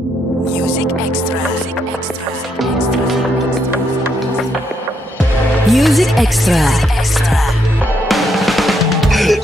Music Extra. Music Extra. Music Extra. Extra.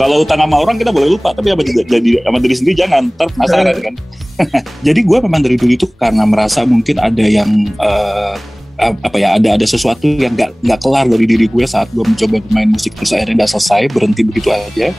Kalau utang sama orang kita boleh lupa, tapi apa juga jadi sama diri sendiri jangan, ntar penasaran kan. jadi gue memang dari dulu itu karena merasa mungkin ada yang eh, apa ya ada ada sesuatu yang nggak nggak kelar dari diri gue saat gue mencoba bermain musik terus akhirnya nggak selesai berhenti begitu aja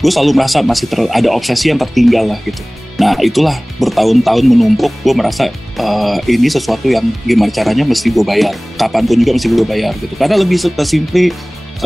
gue selalu merasa masih ter, ada obsesi yang tertinggal lah gitu nah itulah bertahun-tahun menumpuk gue merasa uh, ini sesuatu yang gimana caranya mesti gue bayar kapan pun juga mesti gue bayar gitu karena lebih simply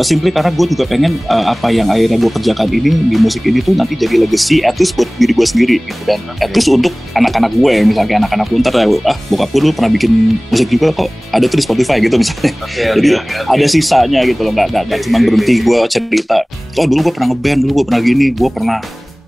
simply karena gue juga pengen uh, apa yang akhirnya gue kerjakan ini di musik ini tuh nanti jadi legacy at least buat diri gue sendiri gitu dan okay. at least untuk anak-anak gue misalnya anak-anak gue ntar ah bokap gue dulu pernah bikin musik juga kok ada tuh di Spotify gitu misalnya okay, jadi okay, okay. ada sisanya gitu loh nggak nggak okay, cuma okay, berhenti okay. gue cerita oh dulu gue pernah ngeband dulu gue pernah gini gue pernah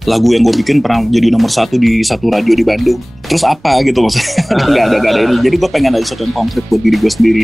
lagu yang gue bikin pernah jadi nomor satu di satu radio di Bandung. Terus apa gitu maksudnya? Nggak ada nggak ada ini. Jadi gue pengen ada sesuatu yang konkret buat diri gue sendiri.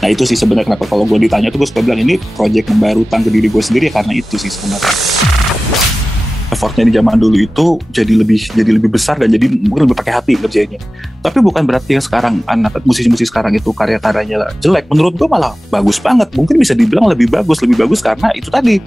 Nah itu sih sebenarnya kenapa kalau gue ditanya tuh gue suka bilang ini project membayar utang ke diri gue sendiri ya karena itu sih sebenarnya effortnya di zaman dulu itu jadi lebih jadi lebih besar dan jadi mungkin lebih pakai hati kerjanya. Tapi bukan berarti yang sekarang anak musisi-musisi sekarang itu karya-karyanya jelek. Menurut gue malah bagus banget. Mungkin bisa dibilang lebih bagus, lebih bagus karena itu tadi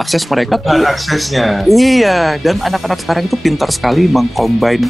akses mereka bukan tuh aksesnya. Iya, dan anak-anak sekarang itu pintar sekali mengcombine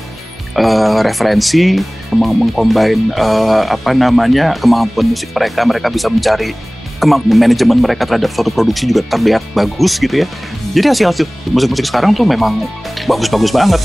uh, referensi, mengcombine uh, apa namanya kemampuan musik mereka. Mereka bisa mencari kemampuan manajemen mereka terhadap suatu produksi juga terlihat bagus gitu ya. Hmm. Jadi hasil-hasil musik-musik sekarang tuh memang bagus-bagus banget.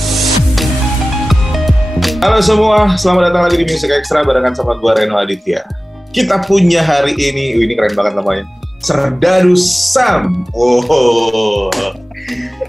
Halo semua, selamat datang lagi di Music Extra barengan sama gue Reno Aditya. Kita punya hari ini, ini keren banget namanya. Serdadu Sam. Oh,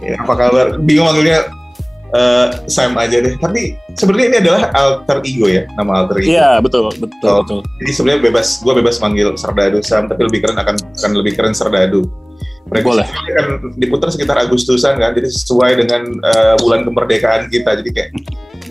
ya, apa kabar? Bingung manggilnya uh, Sam aja deh. Tapi sebenarnya ini adalah alter ego ya, nama alter ego. Iya betul betul oh, betul. Jadi sebenarnya bebas, gue bebas manggil Serdadu Sam, tapi lebih keren akan akan lebih keren Serdadu. Mereka Boleh. kan diputar sekitar Agustusan kan, jadi sesuai dengan uh, bulan kemerdekaan kita. Jadi kayak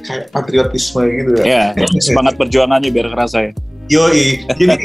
kayak patriotisme gitu ya. Iya, semangat perjuangannya biar kerasa ya. Yoi. Jadi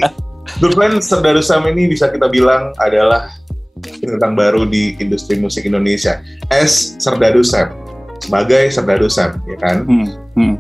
Good Plan Serdadu Sam ini bisa kita bilang adalah bintang baru di industri musik Indonesia. S Serdadu Sam sebagai Serdadu Sam, ya kan? Hmm, hmm.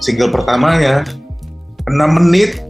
Single pertamanya 6 menit.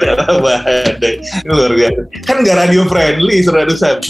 Adalah badai luar biasa. Kan gak radio friendly Serdadu Sam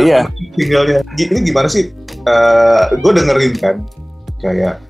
iya. singlenya. Ini gimana sih? Uh, eh, gue dengerin kan kayak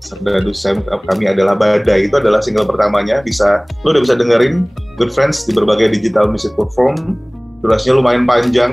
Serdadu Sam kami adalah badai. Itu adalah single pertamanya. Bisa lo udah bisa dengerin Good Friends di berbagai digital music platform. Durasinya lumayan panjang.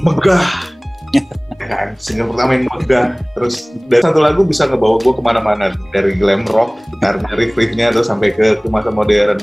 Megah kan? Single pertama yang megah terus dari satu lagu bisa ngebawa gue ke mana-mana. Dari glam rock karena riff-riffnya terus sampai ke, ke masa modern.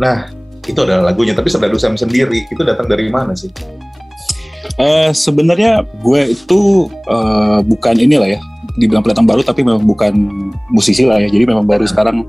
Nah itu adalah lagunya. Tapi Serdadu Sam sendiri itu datang dari mana sih? Uh, sebenarnya gue itu uh, bukan inilah ya. Dibilang pendatang baru tapi memang bukan musisi lah ya. Jadi memang baru sekarang.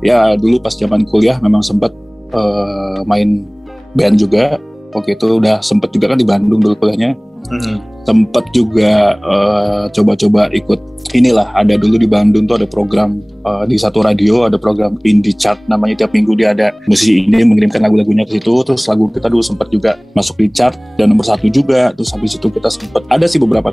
Ya dulu pas zaman kuliah memang sempat uh, main band juga. Oke itu udah sempet juga kan di Bandung dulu kuliahnya hmm. sempet juga uh, coba-coba ikut. Inilah ada dulu di Bandung tuh ada program uh, di satu radio ada program indie chart. Namanya tiap minggu dia ada. Musisi ini mengirimkan lagu-lagunya ke situ terus lagu kita dulu sempat juga masuk di chart. Dan nomor satu juga terus habis itu kita sempat ada sih beberapa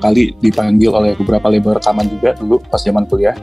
kali dipanggil oleh beberapa label rekaman juga dulu pas zaman kuliah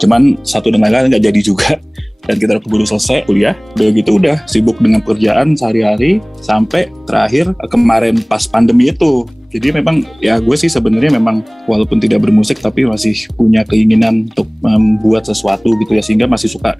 cuman satu dan lain-lain nggak jadi juga. Dan kita keburu selesai kuliah. Udah gitu udah sibuk dengan pekerjaan sehari-hari sampai terakhir kemarin pas pandemi itu. Jadi memang ya gue sih sebenarnya memang walaupun tidak bermusik tapi masih punya keinginan untuk membuat sesuatu gitu ya sehingga masih suka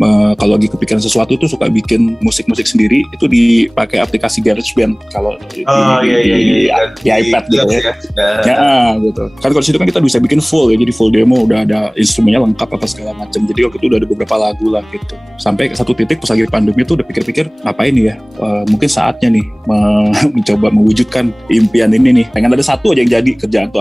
uh, kalau lagi kepikiran sesuatu tuh suka bikin musik-musik sendiri itu dipakai aplikasi GarageBand kalau oh, di, iya, iya, iya, iya. di, di iPad gitu ya. Ya, ya. gitu. Kan kalau situ kan kita bisa bikin full ya, jadi full demo udah ada instrumennya lengkap apa segala macam. Jadi waktu itu udah ada beberapa lagu lah gitu. Sampai satu titik pas lagi pandemi itu udah pikir-pikir apa ini ya? Uh, mungkin saatnya nih mencoba mewujudkan impian ini nih. Pengen ada satu aja yang jadi kerjaan tuh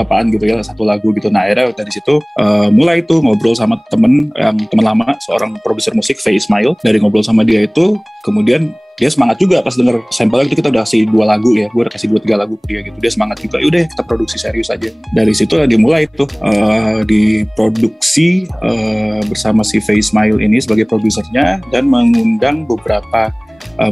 apaan gitu ya, satu lagu gitu. Nah akhirnya dari situ uh, mulai tuh ngobrol sama temen yang teman lama, seorang produser musik musik Faye Ismail dari ngobrol sama dia itu kemudian dia semangat juga pas denger sampelnya itu kita udah kasih dua lagu ya gue udah kasih dua tiga lagu ke dia gitu dia semangat juga yaudah kita produksi serius aja dari situ lah dimulai tuh uh, diproduksi uh, bersama si Faye Ismail ini sebagai produsernya dan mengundang beberapa uh,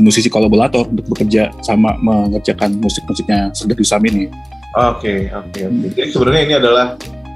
musisi kolaborator untuk bekerja sama mengerjakan musik-musiknya Serdadu Sam ini Oke, oke, okay. Okay. Jadi sebenarnya ini adalah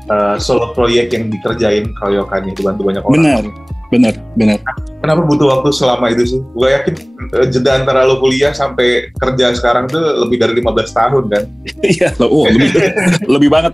uh, solo proyek yang dikerjain keroyokannya dibantu banyak orang. Benar, benar, benar. Kenapa butuh waktu selama itu sih? Gue yakin uh, jeda antara lo kuliah sampai kerja sekarang tuh lebih dari 15 tahun kan? Iya, oh, lebih, lebih banget.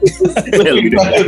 lebih banget.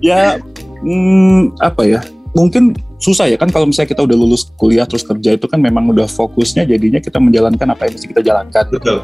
ya, hmm, apa ya? Mungkin susah ya kan kalau misalnya kita udah lulus kuliah terus kerja itu kan memang udah fokusnya jadinya kita menjalankan apa yang mesti kita jalankan. Betul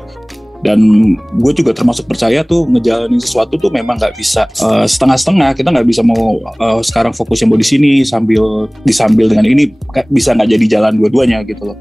dan gue juga termasuk percaya tuh ngejalanin sesuatu tuh memang nggak bisa uh, setengah-setengah. Kita nggak bisa mau uh, sekarang fokus yang mau di sini sambil disambil dengan ini bisa nggak jadi jalan dua-duanya gitu loh.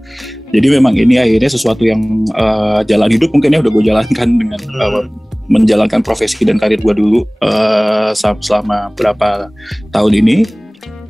Jadi memang ini akhirnya sesuatu yang uh, jalan hidup mungkin ya udah gue jalankan dengan uh, menjalankan profesi dan karir gue dulu uh, selama berapa tahun ini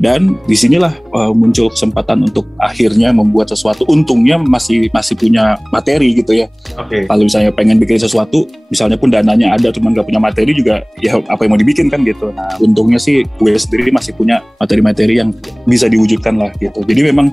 dan di sinilah uh, muncul kesempatan untuk akhirnya membuat sesuatu. Untungnya masih masih punya materi gitu ya. Okay. kalau misalnya pengen bikin sesuatu misalnya pun dananya ada cuman nggak punya materi juga ya apa yang mau dibikin kan gitu. Nah untungnya sih gue sendiri masih punya materi-materi yang bisa diwujudkan lah gitu. Jadi memang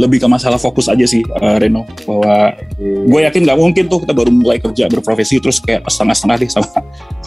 lebih ke masalah fokus aja sih uh, Reno. Bahwa gue yakin nggak mungkin tuh kita baru mulai kerja berprofesi terus kayak setengah-setengah deh sama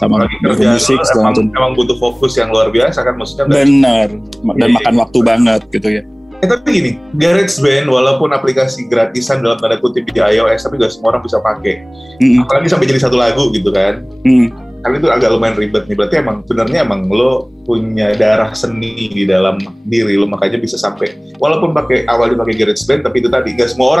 sama musik segala macam. emang butuh fokus yang luar biasa kan maksudnya benar dan yeah, makan waktu banget gitu ya Eh tapi gini, GarageBand walaupun aplikasi gratisan dalam tanda kutip di iOS, tapi gak semua orang bisa pakai. Mm. Apalagi sampai jadi satu lagu gitu kan. Mm. Karena itu agak lumayan ribet nih. Berarti emang sebenarnya emang lo punya darah seni di dalam diri lo, makanya bisa sampai walaupun pakai awalnya pakai GarageBand, tapi itu tadi gak semua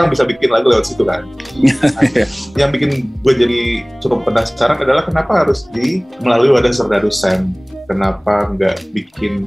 orang bisa bikin lagu lewat situ kan. nah, yang bikin gue jadi cukup penasaran adalah kenapa harus di melalui wadah Serdadu Sam. Kenapa nggak bikin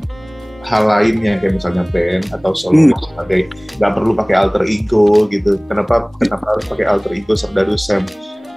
hal lainnya kayak misalnya band atau solo hmm. sebagai nggak perlu pakai alter ego gitu kenapa kenapa harus pakai alter ego Serdadu Sam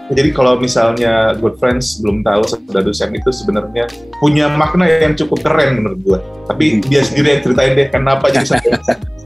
jadi kalau misalnya Good Friends belum tahu Serdadu Sam itu sebenarnya punya makna yang cukup keren menurut gue tapi hmm. dia sendiri yang ceritain deh kenapa jadi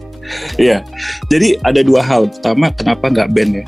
Iya, jadi ada dua hal. Pertama, kenapa nggak band ya?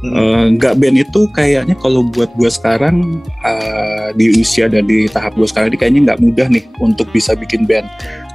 Hmm. nggak band itu kayaknya kalau buat gue sekarang uh, di usia dan di tahap gue sekarang ini kayaknya nggak mudah nih untuk bisa bikin band.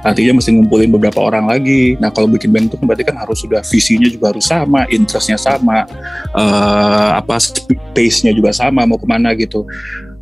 Artinya mesti ngumpulin beberapa orang lagi. Nah kalau bikin band itu kan berarti kan harus sudah visinya juga harus sama interestnya sama uh, apa pace-nya juga sama mau ke mana gitu.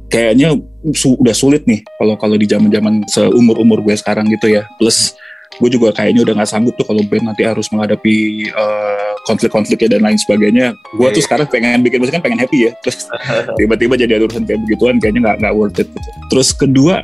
Kayaknya su udah sulit nih kalau kalau di zaman zaman seumur umur gue sekarang gitu ya. Plus gue juga kayaknya udah nggak sanggup tuh kalau band nanti harus menghadapi uh, konflik-konfliknya dan lain sebagainya. Gue tuh iya. sekarang pengen bikin musik kan pengen happy ya, terus tiba-tiba jadi urusan kayak begituan kayaknya nggak nggak worth it. Gitu. Terus kedua,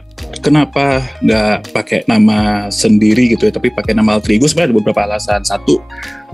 kenapa nggak pakai nama sendiri gitu ya, tapi pakai nama alter ego? Sebenarnya ada beberapa alasan. Satu,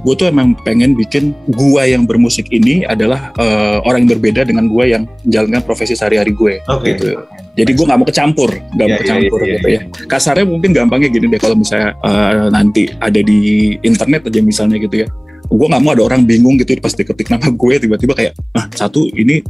gue tuh emang pengen bikin gue yang bermusik ini adalah uh, orang yang berbeda dengan gue yang menjalankan profesi sehari-hari gue. Okay. Gitu. Jadi gue nggak mau kecampur, nggak yeah, mau iya, kecampur yeah, yeah, gitu yeah. ya. Kasarnya mungkin gampangnya gini deh kalau misalnya uh, nanti ada di internet aja misalnya gitu ya. Gue nggak mau ada orang bingung gitu pas diketik nama gue tiba-tiba kayak, ah satu ini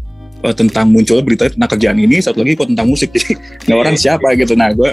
uh, tentang munculnya berita tentang kerjaan ini, satu lagi kok tentang musik. Jadi yeah, orang iya, siapa yeah. gitu. Nah gue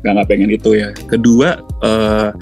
nggak nggak pengen itu ya. Kedua. Uh,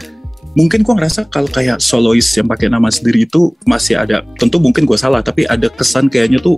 mungkin gue ngerasa kalau kayak solois yang pakai nama sendiri itu masih ada tentu mungkin gue salah tapi ada kesan kayaknya tuh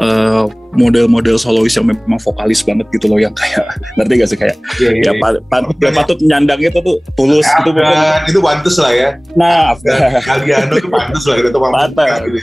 uh, model-model solois yang memang vokalis banget gitu loh yang kayak ngerti gak sih? Kayak yeah, yeah, ya yeah. pat, pat, patut nyandang itu tuh tulus gitu kan itu pantas lah ya. Nah Galgiano tuh pantas lah gitu pantas gitu.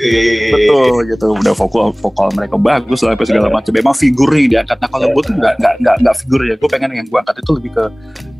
betul gitu. Udah vokal vokal mereka bagus lah apa segala macam. Memang figur nih diangkat. Nah kalau gue tuh nggak nggak nggak nggak figur ya. Gue pengen yang gue angkat itu lebih ke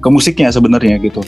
ke musiknya sebenarnya gitu.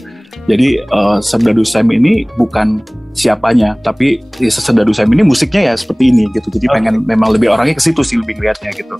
Jadi uh, Sam ini bukan siapanya. Tapi ya, Serdadu Sam ini musiknya ya seperti ini gitu. Jadi okay. pengen memang lebih orangnya ke situ sih lebih lihatnya gitu.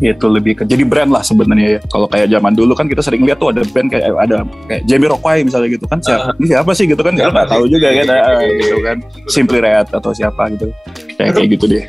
Itu lebih ke jadi brand lah sebenarnya ya. Kalau kayak zaman dulu kan kita sering lihat tuh ada band kayak ada kayak Jamie Rockway misalnya gitu kan. Siapa, uh, ini siapa sih gitu kan? Nggak tahu juga kan. Uh, gitu kan. Simply Red atau siapa gitu. Kayak kayak gitu deh.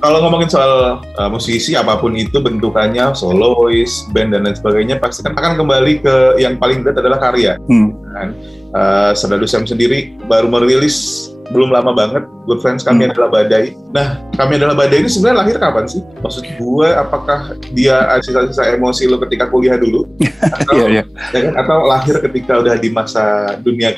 kalau ngomongin soal uh, musisi apa pun itu bentukannya solois band dan lain sebagainya pasti kan akan kembali ke yang paling berat adalah karya. Hmm. kan uh, Serdadu Sam sendiri baru merilis belum lama banget Good Friends kami hmm. adalah badai nah kami adalah badai ini sebenarnya lahir kapan sih maksud gue apakah dia sisa-sisa emosi lo ketika kuliah dulu atau, yeah, yeah. Ya kan? atau lahir ketika udah di masa dunia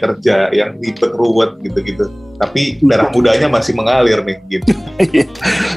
kerja yang ribet ruwet gitu-gitu tapi darah mudanya masih mengalir nih gitu iya.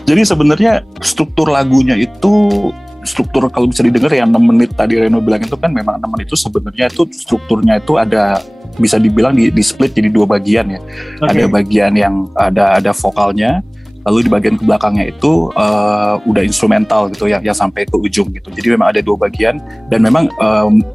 jadi sebenarnya struktur lagunya itu struktur kalau bisa didengar yang 6 menit tadi Reno bilang itu kan memang 6 menit itu sebenarnya itu strukturnya itu ada bisa dibilang di, di split jadi dua bagian ya. Okay. Ada bagian yang ada ada vokalnya, lalu di bagian ke belakangnya itu uh, udah instrumental gitu yang yang sampai ke ujung gitu jadi memang ada dua bagian dan memang um,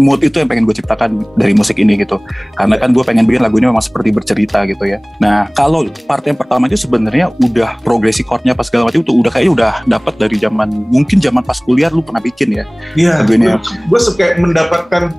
mood itu yang pengen gue ciptakan dari musik ini gitu karena kan gue pengen bikin lagu ini memang seperti bercerita gitu ya nah kalau part yang pertama itu sebenarnya udah progresi chordnya pas segala macam itu udah kayaknya udah dapat dari zaman mungkin zaman pas kuliah lu pernah bikin ya iya gue suka mendapatkan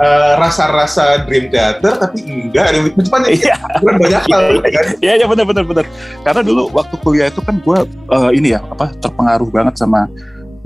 uh, rasa-rasa dream theater tapi enggak ada macam iya. banyak hal kan iya iya benar benar benar karena dulu waktu kuliah itu kan gue uh, ini ya apa terpengaruh banget sama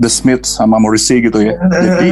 The Smiths sama Morrissey gitu ya. Jadi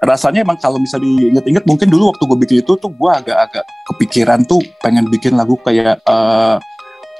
rasanya emang kalau bisa diinget-inget mungkin dulu waktu gue bikin itu tuh gue agak-agak kepikiran tuh pengen bikin lagu kayak uh,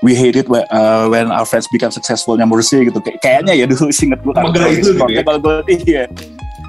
We Hate It uh, When Our Friends Become Successful-nya Morrissey gitu. kayaknya ya dulu inget gue kan. itu gitu ya. Iya.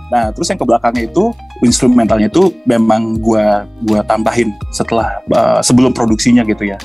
Nah, terus yang ke belakangnya itu instrumentalnya itu memang gua gua tambahin setelah uh, sebelum produksinya gitu ya.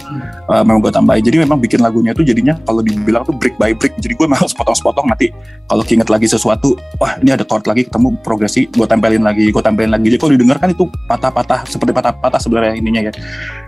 Uh, memang gua tambahin. Jadi memang bikin lagunya itu jadinya kalau dibilang tuh brick by brick. Jadi gue memang sepotong-sepotong nanti kalau keinget lagi sesuatu, wah ini ada chord lagi ketemu progresi, gue tempelin lagi, gue tempelin lagi. Jadi kalau didengar kan itu patah-patah seperti patah-patah sebenarnya ininya ya.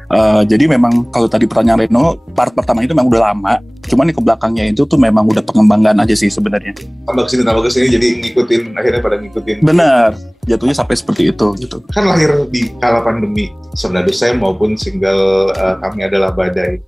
Uh, jadi memang kalau tadi pertanyaan Reno, part pertama itu memang udah lama. Cuman ke belakangnya itu tuh memang udah pengembangan aja sih sebenarnya. Tambah ke sini tambah ke sini jadi ngikutin akhirnya pada ngikutin. Benar, jatuhnya sampai seperti itu gitu. Kan lahir di kala pandemi sebenarnya saya maupun single uh, kami adalah badai.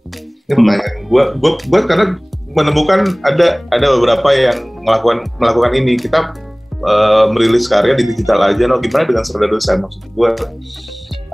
Ini hmm. pertanyaan hmm. gua, gua, gua karena menemukan ada ada beberapa yang melakukan melakukan ini. Kita uh, merilis karya di digital aja, no gimana dengan Serdadu saya maksud gua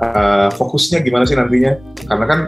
uh, fokusnya gimana sih nantinya? Karena kan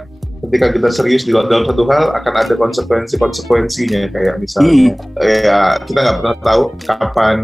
ketika kita serius di dalam satu hal akan ada konsekuensi-konsekuensinya kayak misalnya hmm. ya kita nggak pernah tahu kapan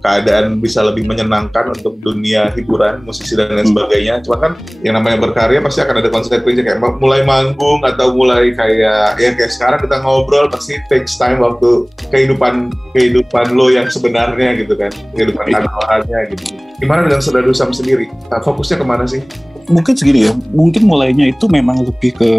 keadaan bisa lebih menyenangkan untuk dunia hiburan, musisi dan lain hmm. sebagainya. Cuma kan yang namanya berkarya pasti akan ada konsekuensi kayak mulai manggung atau mulai kayak ya kayak sekarang kita ngobrol pasti takes time waktu kehidupan kehidupan lo yang sebenarnya gitu kan, kehidupan iya. kantorannya gitu. Gimana dengan saudara Sam sendiri? Fokusnya ke mana sih? Mungkin segini ya. Mungkin mulainya itu memang lebih ke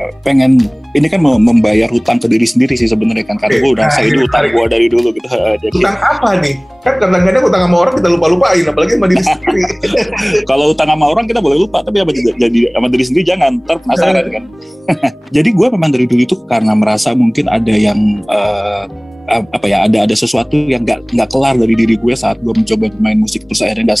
pengen ini kan membayar hutang ke diri sendiri sih sebenarnya kan. Karena gue udah nah, saya hutang gue dari dulu gitu. Jadi hutang apa nih? Kan kadang-kadang hutang sama orang kita lupa lupain apalagi sama diri sendiri. Kalau hutang sama orang kita boleh lupa tapi sama jadi sama diri sendiri jangan. Ntar penasaran kan. Jadi gue memang dari dulu itu karena merasa mungkin ada yang uh, apa ya ada ada sesuatu yang nggak nggak kelar dari diri gue saat gue mencoba bermain musik terus akhirnya nggak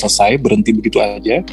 selesai berhenti begitu aja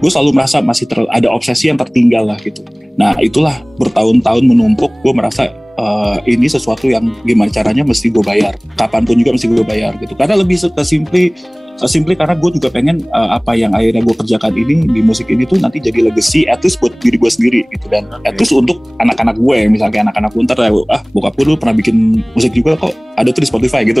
gue selalu merasa masih ter, ada obsesi yang tertinggal lah gitu. Nah itulah bertahun-tahun menumpuk gue merasa uh, ini sesuatu yang gimana caranya mesti gue bayar, kapan pun juga mesti gue bayar gitu. Karena lebih simply uh, simply karena gue juga pengen uh, apa yang akhirnya gue kerjakan ini di musik ini tuh nanti jadi legacy at least buat diri gue sendiri gitu dan okay. at least untuk anak-anak gue misalnya anak-anak gue ntar ah bokap gue dulu pernah bikin musik juga kok ada tuh di Spotify gitu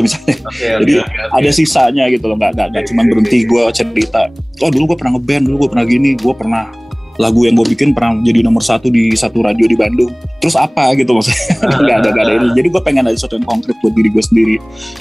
misalnya okay, jadi okay, okay. ada sisanya gitu loh nggak nggak okay, cuma okay, berhenti okay. gue cerita oh dulu gue pernah ngeband dulu gue pernah gini gue pernah lagu yang gue bikin pernah jadi nomor satu di satu radio di Bandung. Terus apa gitu maksudnya? Nggak ada nggak ada ini. Jadi gue pengen ada sesuatu yang konkret buat diri gue sendiri.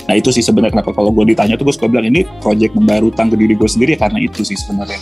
Nah itu sih sebenarnya kenapa kalau gue ditanya tuh gue suka bilang ini project membayar utang ke diri gue sendiri ya karena itu sih sebenarnya.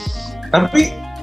Tapi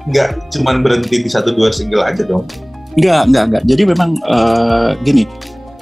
nggak cuman berhenti di satu dua single aja dong? Nggak nggak nggak. Jadi memang uh, gini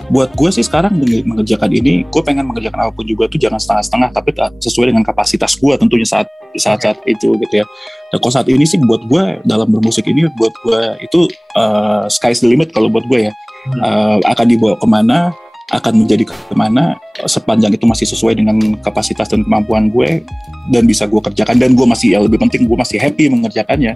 buat gue sih sekarang mengerjakan ini gue pengen mengerjakan apa pun juga tuh jangan setengah-setengah tapi sesuai dengan kapasitas gue tentunya saat saat-saat itu gitu ya. Nah kalau saat ini sih buat gue dalam bermusik ini buat gue itu uh, sky's the limit kalau buat gue ya. Hmm. uh, akan dibawa ke mana akan menjadi ke mana sepanjang itu masih sesuai dengan kapasitas dan kemampuan gue dan bisa gue kerjakan. Dan gue masih ya lebih penting gue masih happy mengerjakannya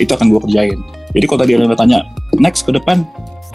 itu akan gue kerjain. Jadi kalau tadi ada tanya next ke depan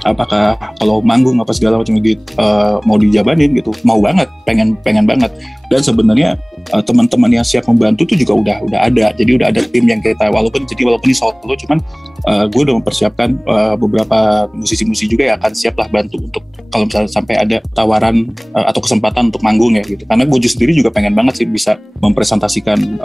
apakah kalau manggung apa segala macam gitu uh, mau dijabanin gitu mau banget pengen pengen banget. Dan sebenarnya uh, teman-teman yang siap membantu tuh juga udah udah ada. Jadi udah ada tim yang kita walaupun jadi walaupun ini solo cuman uh, gue udah mempersiapkan uh, beberapa musisi-musisi juga yang akan siap lah bantu untuk kalau misalnya sampai ada tawaran uh, atau kesempatan untuk manggung ya gitu. Karena gue sendiri juga pengen banget sih bisa mempresentasikan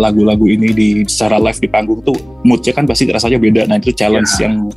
lagu-lagu uh, ini di secara live di panggung tuh. Moodnya kan pasti rasanya beda. Nah itu challenge ya. yang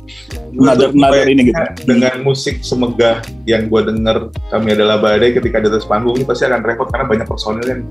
nader nader ini gitu. dengan musik semegah yang gue denger kami adalah badai ketika di atas panggung ini pasti akan repot karena banyak personil yang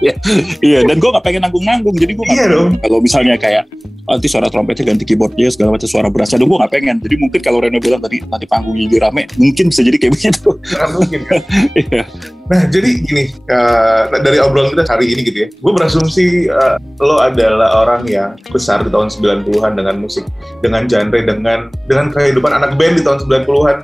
iya, iya dan gue gak pengen nanggung-nanggung jadi gue iya dong. kalau misalnya kayak nanti suara trompetnya ganti keyboardnya segala macam suara berasa dong gue nggak pengen jadi mungkin kalau Reno bilang tadi nanti panggungnya jadi rame mungkin bisa jadi kayak begitu Karena mungkin kan. Iya. Nah, jadi gini, uh, dari obrolan kita hari ini gitu ya, gue berasumsi uh, lo adalah orang yang besar di tahun 90-an dengan musik, dengan genre, dengan dengan kehidupan anak band di tahun 90-an,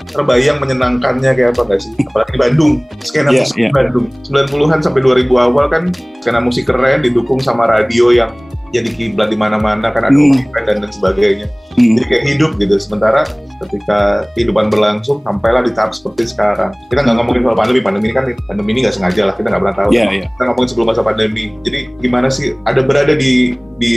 terbayang menyenangkannya kayak apa gak sih? Apalagi di Bandung, skena Iya, musik iya. di Bandung. 90-an sampai 2000 awal kan skena musik keren, didukung sama radio yang jadi kiblat di mana-mana kan ada Hmm. dan lain sebagainya. Hmm. Jadi kayak hidup gitu. Sementara ketika kehidupan berlangsung sampailah di tahap seperti sekarang. Kita nggak ngomongin soal pandemi, pandemi ini kan pandemi ini nggak sengaja lah, kita nggak pernah tahu. Iya, iya. Kita ngomongin sebelum masa pandemi. Jadi gimana sih ada berada di di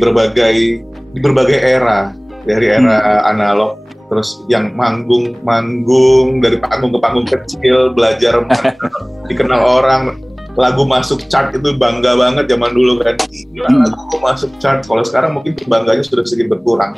berbagai di berbagai era dari era analog terus yang manggung manggung dari panggung ke panggung kecil belajar dikenal orang lagu masuk chart itu bangga banget zaman dulu kan. Gila, Hmm. lagu masuk chart. Kalau sekarang mungkin bangganya sudah sedikit berkurang.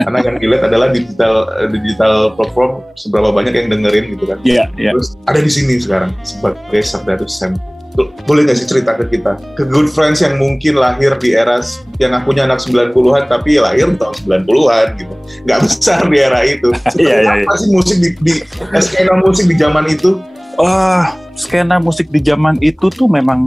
Karena yang dilihat adalah digital eh, digital platform seberapa banyak yang dengerin gitu kan. Iya, iya. terus ada di sini sekarang sebagai Sardadu Sam Tuh, boleh nggak sih cerita ke kita? Ke good friends yang mungkin lahir di era yang akunya anak 90-an tapi lahir tahun 90-an gitu. Nggak besar di era itu. Iya, iya, iya. apa sih musik di, di skena musik di zaman itu? Wah, skena musik di zaman itu tuh memang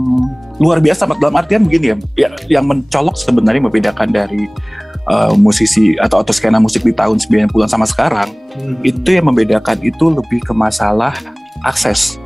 luar biasa dalam artian begini ya, ya yang mencolok sebenarnya membedakan dari uh, musisi atau atau skena musik di tahun 90-an sama sekarang itu yang membedakan itu lebih ke masalah akses.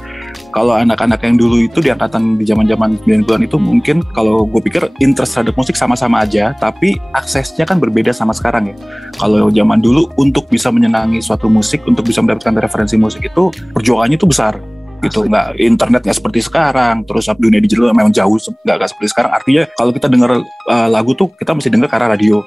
Kalau anak-anak yang dulu itu di angkatan di zaman-zaman 90-an itu mungkin kalau gue pikir interest terhadap musik sama-sama aja, tapi aksesnya kan berbeda sama sekarang ya. Kalau zaman dulu untuk bisa menyenangi suatu musik, untuk bisa mendapatkan referensi musik itu perjuangannya itu besar gitu. Nggak internet nggak seperti sekarang terus dunia digital memang jauh nggak nggak seperti sekarang. Artinya kalau kita dengar uh, lagu tuh kita mesti dengar karena radio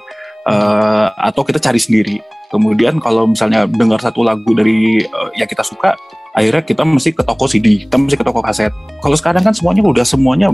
uh, atau kita cari sendiri kemudian kalau misalnya dengar satu lagu dari uh, yang kita suka akhirnya kita mesti ke toko CD kita mesti ke toko kaset kalau sekarang kan semuanya udah semuanya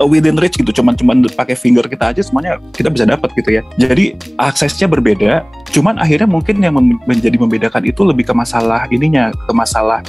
uh, within reach gitu cuman cuman pakai finger kita aja semuanya kita bisa dapat gitu ya jadi aksesnya berbeda cuman akhirnya mungkin yang menjadi membedakan itu lebih ke masalah ininya ke masalah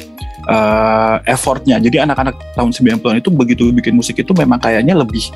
uh, effortnya. Jadi anak-anak tahun 90-an itu begitu bikin musik itu memang kayaknya lebih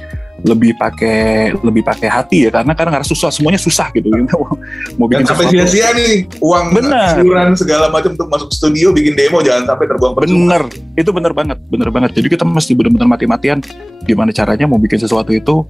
lebih pakai lebih pakai hati ya karena karena karena susah semuanya susah gitu. Mau dan bikin sampai sia-sia nih uang Benar. iuran segala macam untuk masuk studio bikin demo jangan sampai terbuang percuma Bener, itu bener banget, bener banget. Jadi kita mesti benar-benar mati-matian gimana caranya mau bikin sesuatu itu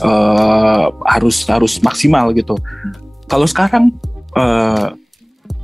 eh, harus harus maksimal gitu. Kalau sekarang eh,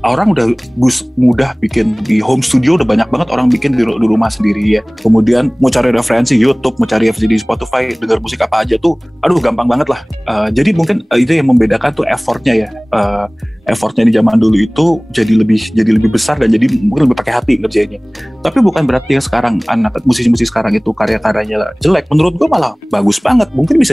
orang udah gus mudah bikin di home studio udah banyak banget orang bikin di, di rumah sendiri ya. Kemudian mau cari referensi YouTube, mau cari referensi di Spotify, dengar musik apa aja tuh, aduh gampang banget lah. Eh, jadi mungkin eh, itu yang membedakan tuh effortnya ya. Eh, effortnya di zaman dulu itu jadi lebih jadi lebih besar dan jadi mungkin lebih pakai hati ngerjainnya. Tapi bukan berarti yang sekarang anak musisi-musisi sekarang itu karya-karyanya jelek. Menurut gue malah bagus banget. Mungkin bisa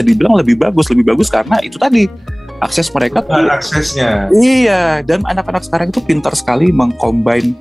dibilang lebih bagus, lebih bagus karena itu tadi akses mereka tuh aksesnya Iya, dan anak-anak sekarang itu pintar sekali mengcombine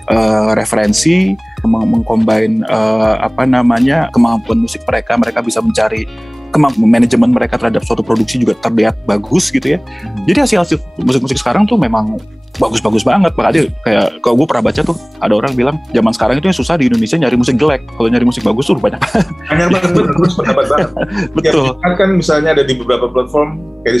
eh, referensi, meng- mengcombine eh, apa namanya kemampuan musik mereka. Mereka bisa mencari kemampuan manajemen mereka terhadap suatu produksi juga terlihat bagus gitu ya. Jadi hasil-hasil musik-musik sekarang tuh memang bagus-bagus banget. Makanya kayak kalau gue pernah baca tuh ada orang bilang zaman sekarang itu yang susah di Indonesia nyari musik jelek. Kalau nyari musik bagus tuh banyak. hanya banget terus pendapat banget Betul. Ya, kan, kan misalnya ada di beberapa platform kayak di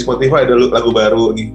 Spotify ada lagu baru nih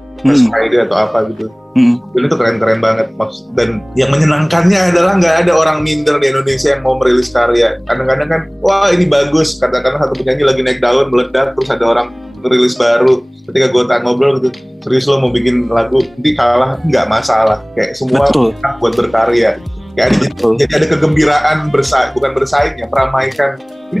First Hmm. Friday atau apa gitu Hmm. dan itu keren-keren banget Maksud- dan yang menyenangkannya adalah nggak ada orang minder di Indonesia yang mau merilis karya kadang-kadang kan wah ini bagus katakanlah satu penyanyi lagi naik daun meledak terus ada orang ngerilis baru ketika gue tak ngobrol gitu serius lo mau bikin lagu nanti kalah nggak masalah kayak semua Betul. buat berkarya kayak ada, Betul. jadi ada kegembiraan bersaing bukan bersaing ya meramaikan ini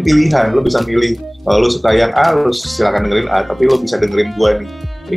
pilihan lo bisa milih kalau lo suka yang A lo silakan dengerin A tapi lo bisa dengerin gua nih.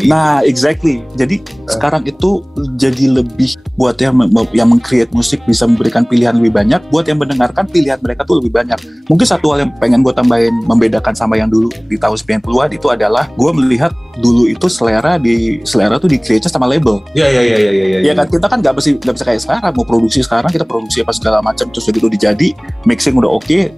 Nah, exactly. Jadi sekarang itu jadi lebih buat yang yang meng-create musik bisa memberikan pilihan lebih banyak, buat yang mendengarkan pilihan mereka tuh lebih banyak. Mungkin satu hal yang pengen gue tambahin membedakan sama yang dulu di tahun 90-an itu adalah gue melihat dulu itu selera di selera tuh di create sama label. Iya iya iya iya iya. Ya kan kita kan nggak bisa nggak bisa kayak sekarang mau produksi sekarang kita produksi apa segala macam terus begitu dijadi mixing udah oke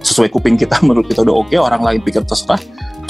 sesuai kuping kita menurut kita udah oke orang lain pikir terserah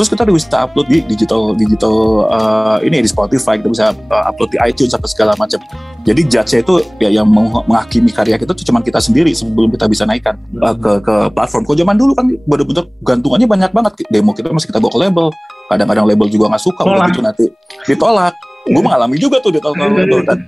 terus kita bisa upload di digital digital eh, ini di Spotify kita bisa eh, upload di iTunes apa segala macam. Jadi judge itu ya yang meng- menghakimi karya kita tuh cuma kita sendiri sebelum kita bisa naikkan eh, ke ke platform. Kalau zaman dulu kan bener-bener gantungannya banyak banget. Demo kita masih kita bawa ke label. Kadang-kadang label juga nggak suka udah Tolak. gitu nanti ditolak. Gue mengalami juga tuh ditolak label dan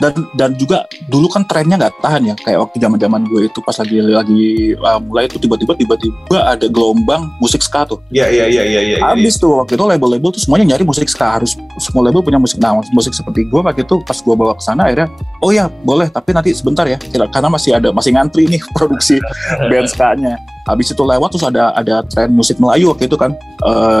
dan dan juga dulu kan trennya nggak tahan ya. Kayak waktu zaman zaman gue itu pas lagi lagi uh, mulai itu tiba-tiba tiba-tiba ada gelombang musik ska tuh. Iya iya iya iya iya. habis tuh waktu itu label-label tuh semuanya nyari musik ska. Harus semua label punya musik. Nah musik seperti gue waktu itu pas gue bawa ke sana akhirnya oh ya boleh tapi nanti sebentar ya. Karena masih ada masih ngantri nih produksi band ska-nya habis itu lewat terus ada ada tren musik Melayu waktu itu kan eh,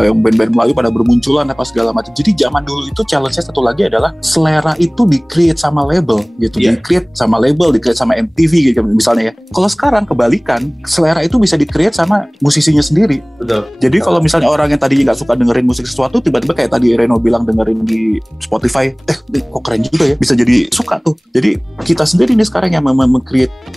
yang band-band Melayu pada bermunculan apa segala macam jadi zaman dulu itu challenge-nya satu lagi adalah selera itu di-create sama label gitu Iya. di-create sama label di-create sama MTV gitu misalnya ya kalau sekarang kebalikan selera itu bisa di-create sama musisinya sendiri Betul. jadi kalau misalnya orang yang tadinya nggak suka dengerin musik sesuatu, tiba-tiba kayak tadi Reno bilang dengerin di Spotify, eh kok keren juga ya, bisa jadi suka tuh. Jadi kita sendiri nih sekarang yang mem- mem-create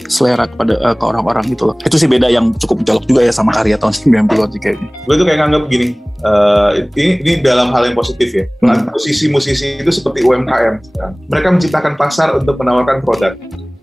selera kepada eh, ke orang-orang gitu loh. Itu sih beda yang cukup mencolok juga ya sama karya tahun 90-an sih kayaknya. Gue tuh kayak nganggap gini, eh, ini, ini dalam hal yang positif ya. Hmm. Musisi-musisi itu seperti UMKM. Mereka menciptakan pasar untuk menawarkan produk.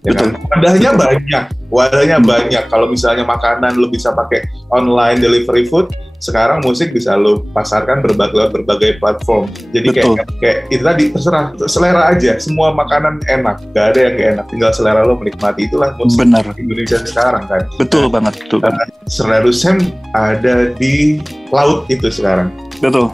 Ya Betul. kan? Wadahnya banyak, wadahnya banyak. Kalau misalnya makanan lu bisa pakai online delivery food, sekarang musik bisa lu pasarkan berbagai berbagai platform. Jadi Betul. kayak kayak itu tadi terserah selera aja. Semua makanan enak, gak ada yang gak enak. Tinggal selera lo menikmati itulah musik Benar, Indonesia sekarang kan. betul banget, betul banget. Serdadu Sam ada di laut itu sekarang Betul.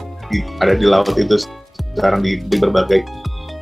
ada di laut itu sekarang di, di berbagai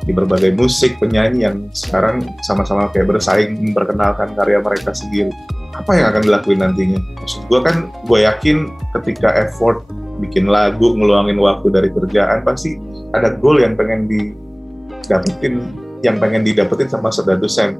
di berbagai musik penyanyi yang sekarang sama-sama kayak bersaing memperkenalkan karya mereka sendiri. Apa yang akan dilakuin nantinya? Maksud gue kan gue yakin ketika effort bikin lagu ngeluangin waktu dari kerjaan pasti ada goal yang pengen didapetin yang pengen didapetin sama Serdadu Sam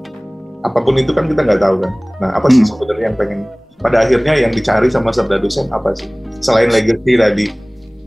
apa pun itu kan kita nggak tahu kan. Nah apa sih Hmm. sebenarnya yang pengen pada akhirnya yang dicari sama Serdadu Sam apa sih? Selain legacy tadi.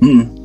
Hmm.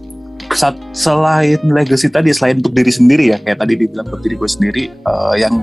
Sat- selain legacy tadi, selain untuk diri sendiri ya, kayak tadi dibilang untuk diri gue sendiri, eh, yang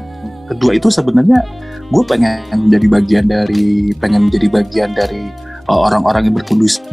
kedua itu sebenarnya gue pengen menjadi bagian dari, pengen menjadi bagian dari eh, orang-orang yang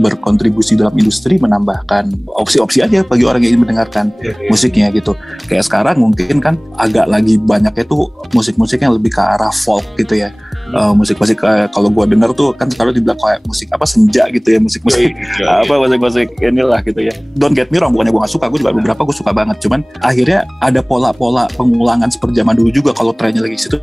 berkontribusi dalam industri menambahkan opsi-opsi aja bagi orang yang ingin mendengarkan musiknya gitu. Kayak sekarang mungkin kan agak lagi banyaknya tuh musik-musik yang lebih ke arah folk gitu ya. Eh, musik-musik eh, kalau gue denger tuh kan selalu dibilang kayak musik apa senja gitu ya, musik-musik Iya, apa musik-musik inilah gitu ya. Don't get me wrong, bukannya gue gak suka, gue juga beberapa gue suka banget. Cuman akhirnya ada pola-pola pengulangan seperti zaman dulu juga kalau trennya lagi situ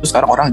sekarang orang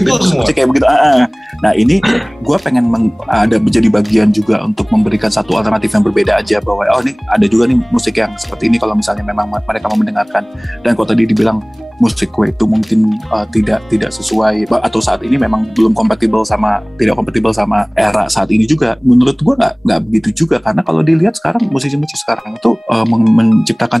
semua. musik kayak begitu. Ah, ah. Nah ini gue pengen meng- ada menjadi bagian juga untuk memberikan satu alternatif yang berbeda aja bahwa oh ini ada juga nih musik yang seperti ini kalau misalnya memang mereka mau mendengarkan dan kalau tadi dibilang musik gue itu mungkin uh, tidak tidak sesuai. Atau saat ini memang belum kompatibel sama tidak kompatibel sama era saat ini juga. Menurut gue nggak nggak begitu juga. Karena kalau dilihat sekarang musisi-musisi sekarang itu uh, men- menciptakan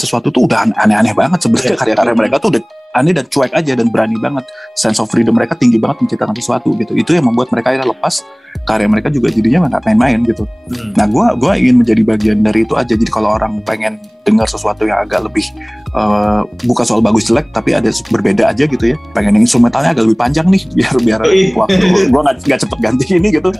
sesuatu tuh udah aneh-aneh banget sebenarnya. Iya. karya-karya mereka tuh udah aneh dan cuek aja dan berani banget sense of freedom mereka tinggi banget menciptakan sesuatu gitu itu yang membuat mereka akhirnya lepas karya mereka juga jadinya nggak main-main gitu Hmm. Nah, gue gua ingin menjadi bagian dari itu aja. Jadi kalau orang pengen dengar sesuatu yang agak lebih eh, bukan soal bagus jelek, tapi ada berbeda aja gitu ya. Pengen yang instrumentalnya agak lebih panjang nih, biar biar Ih. waktu gue nggak cepet ganti ini gitu.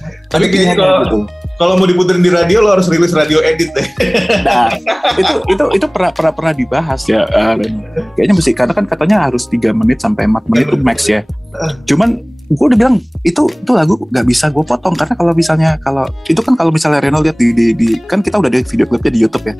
Tapi kayaknya kalau gitu. Kalau mau diputerin di radio lo harus rilis radio edit deh. Nah, itu itu itu pernah pernah pernah dibahas ya. eh, Ren. kayaknya mesti karena kan katanya harus tiga menit sampai 4 menit itu max ya. Cuman gue udah bilang itu itu lagu nggak bisa gue potong karena kalau misalnya kalau itu kan kalau misalnya Reno lihat di, di, di- kan kita udah ada video klipnya di YouTube ya.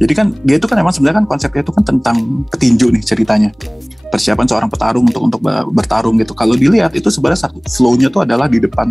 Jadi kan dia itu kan emang sebenarnya kan konsepnya itu kan tentang petinju nih ceritanya. Persiapan seorang petarung untuk untuk ber- bertarung gitu. Kalau dilihat itu sebenarnya satu flow-nya tuh adalah di depan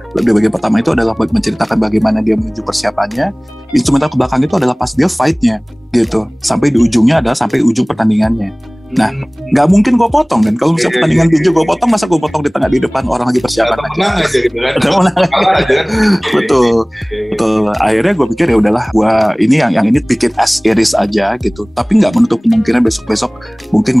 di bagian pertama itu adalah menceritakan bagaimana dia menuju persiapannya. Instrumental ke belakang itu adalah pas dia fight-nya gitu. Sampai di ujungnya adalah sampai ujung pertandingannya. Nah, Nggak mungkin gue potong kan. Kalau misalnya Iya, pertandingan iya, tinju iya. gue potong, masa gue potong di tengah di depan orang lagi persiapan aja. menang aja gitu kan. Menang. Aja kan. Betul. Iya, iya. Betul. Akhirnya gue pikir ya udahlah, gue ini yang yang ini bikin as iris aja gitu. Tapi nggak menutup kemungkinan besok-besok mungkin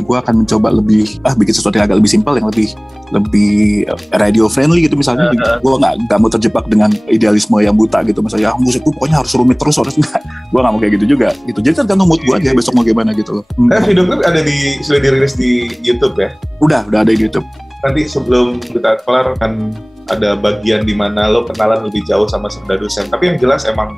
gue akan mencoba lebih ah bikin sesuatu yang agak lebih simpel, yang lebih lebih eh, radio friendly gitu misalnya. Gue nggak nggak mau terjebak dengan idealisme yang buta gitu. Misalnya ah, musik gue pokoknya harus rumit terus harus nggak. Gue nggak mau kayak gitu juga. Gitu. Jadi tergantung mood gue aja besok mau gimana gitu loh. Hmm. Eh video klip ada di sudah dirilis di YouTube ya. Udah, udah ada di YouTube. Nanti sebelum kita kelar kan ada bagian di mana lo kenalan lebih jauh sama Serdadu Sam. Tapi yang jelas emang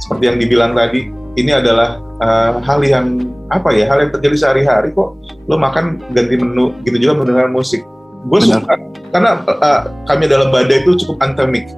seperti yang dibilang tadi, ini adalah eh, hal yang apa ya? Hal yang terjadi sehari-hari kok. Lo makan ganti menu, gitu juga mendengar musik. Gue suka karena eh, kami dalam badai itu cukup anthemic,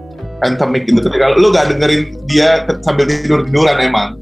anthemic gitu. Ketika lo gak dengerin dia sambil tidur tiduran emang.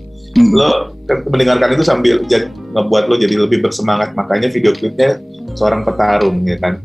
Lo kan mendengarkan itu sambil jadi, ngebuat lo jadi lebih bersemangat makanya video klipnya seorang petarung ya kan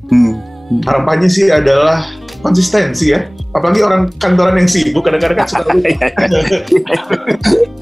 Hmm. harapannya sih adalah konsistensi ya apalagi orang kantoran yang sibuk kadang-kadang kan suka lupa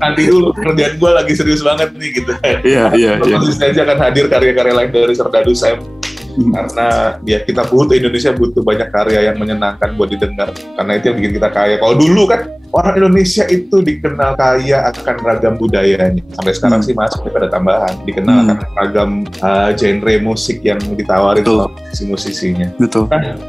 nanti dulu kerjaan gue lagi serius banget nih gitu Iya, iya, iya. konsistensi akan hadir karya-karya lain dari Serdadu Sam Hmm. Karena ya kita butuh Indonesia butuh banyak karya yang menyenangkan buat didengar karena itu yang bikin kita kaya kalau dulu kan orang Indonesia itu dikenal kaya akan ragam budayanya sampai sekarang Hmm. sih masih pada tambahan dikenal Hmm. akan ragam uh, genre musik yang ditawarin Betul. sama musisi-musisinya Betul.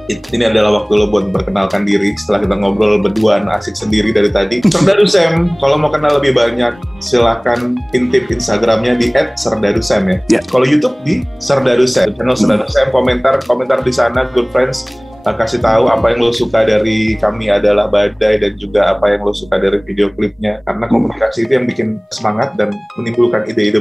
It- ini adalah waktu lo buat memperkenalkan diri setelah kita ngobrol berduaan asik sendiri dari tadi. Serdadu Sam, kalau mau kenal lebih banyak silakan intip Instagramnya di @serdadusam ya. Ya. Kalau YouTube di Serdadu Sam, channel Serdadu Sam komentar komentar di sana good friends uh, kasih tahu apa yang lo suka dari kami adalah badai dan juga apa yang lo suka dari video klipnya karena komunikasi itu yang bikin semangat dan menimbulkan ide-ide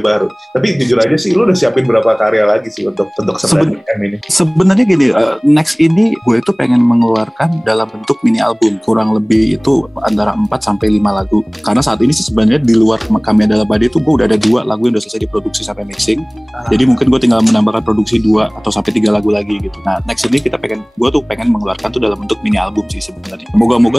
baru. Tapi jujur aja sih lo udah siapin berapa karya lagi sih untuk untuk Sam ini? Sebenarnya gini, eh, next ini gue itu pengen mengeluarkan dalam bentuk mini album kurang lebih itu antara 4 sampai 5 lagu. Karena saat ini sih sebenarnya di luar kami adalah Badai itu gue udah ada dua lagu yang udah selesai diproduksi sampai mixing. Jadi mungkin gue tinggal menambahkan produksi dua atau sampai tiga lagu lagi gitu. Nah next ini kita pengen, gue tuh pengen mengeluarkan tuh dalam bentuk mini album sih sebenarnya. Moga-moga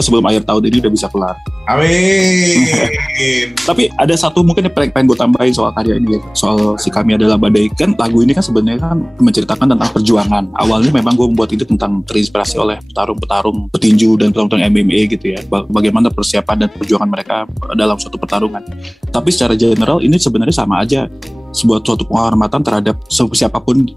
sebelum akhir tahun ini udah bisa kelar. Amin. Tapi ada satu mungkin yang pengen, pengen gue tambahin soal karya ini ya, soal si kami adalah badai kan lagu ini kan sebenarnya kan menceritakan tentang perjuangan. Awalnya memang gue membuat itu tentang terinspirasi oleh petarung-petarung petinju dan petarung MMA gitu ya. Ba- Bagaimana persiapan dan perjuangan mereka dalam suatu pertarungan. Tapi secara general ini sebenarnya sama aja sebuah suatu penghormatan terhadap siapa pun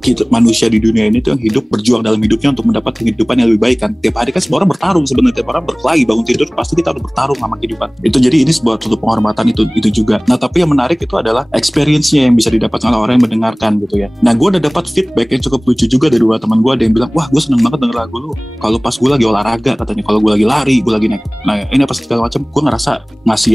kita, manusia di dunia ini tuh yang hidup berjuang dalam hidupnya untuk mendapat kehidupan yang lebih baik kan. Tiap hari kan semua orang bertarung sebenarnya tiap orang berkelahi bangun tidur pasti kita harus bertarung sama kehidupan. Itu jadi ini sebuah suatu penghormatan itu itu juga. Nah tapi yang menarik itu adalah experience-nya yang bisa didapatkan oleh orang yang mendengarkan gitu ya. Nah gue udah dapat feedback yang cukup lucu juga dari beberapa teman gue ada yang bilang wah gue seneng banget denger lagu lu. Kalau pas gue lagi olahraga katanya. Kalau gue lagi lari gue lagi naik. Nah ini apa segala macam gue ngerasa ngasih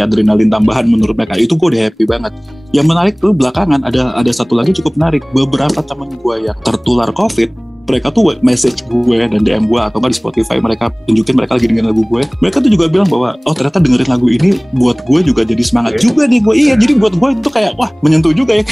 adrenalin tambahan menurut mereka. Itu gue udah happy banget yang menarik tuh belakangan ada ada satu lagi cukup menarik. Beberapa teman gue yang tertular covid mereka tuh message gue dan DM gue atau nggak di Spotify mereka tunjukin mereka lagi dengerin lagu gue. Mereka tuh juga bilang bahwa oh ternyata dengerin lagu ini buat gue juga jadi semangat Iya. juga nih gue. Iya jadi buat gue itu kayak wah menyentuh juga ya.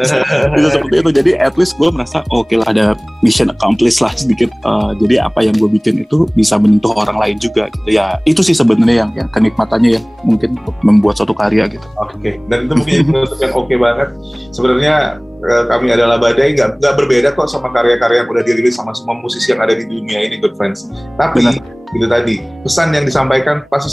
Bisa seperti itu. Jadi at least gue merasa oke lah ada mission accomplished lah sedikit. Eh, jadi apa yang gue bikin itu bisa menyentuh orang lain juga gitu. Ya itu sih sebenarnya yang yang kenikmatannya yang mungkin membuat suatu karya gitu. Oke, dan itu mungkin oke banget. Sebenarnya kami adalah Badai nggak nggak berbeda kok sama karya-karya yang udah dirilis sama semua musisi yang ada di dunia ini, good friends. Tapi Benar. itu tadi pesan yang disampaikan pasti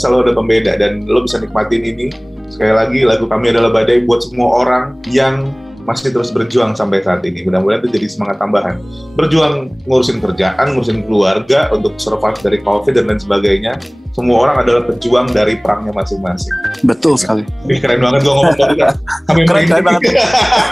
selalu ada pembeda dan lo bisa nikmatin ini. Sekali lagi lagu kami adalah Badai buat semua orang yang masih terus berjuang sampai saat ini. Mudah-mudahan itu jadi semangat tambahan. Berjuang ngurusin kerjaan, ngurusin keluarga untuk survive dari COVID dan lain sebagainya. Semua orang adalah pejuang dari perangnya masing-masing. betul sekali Ih, keren banget gue ngomong tadi kan. Kami Keren, keren banget.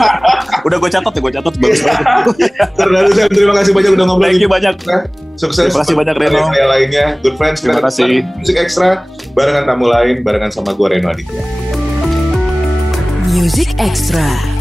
udah gue catat ya gue catat bagus banget Terlalu saya terima kasih banyak udah ngobrol. thank you banyak Sukses. Terima kasih banyak, Reno. Karya lainnya, good friends. Terima kasih. Musik ekstra barengan tamu lain, barengan sama gue Reno Aditya. Music Extra.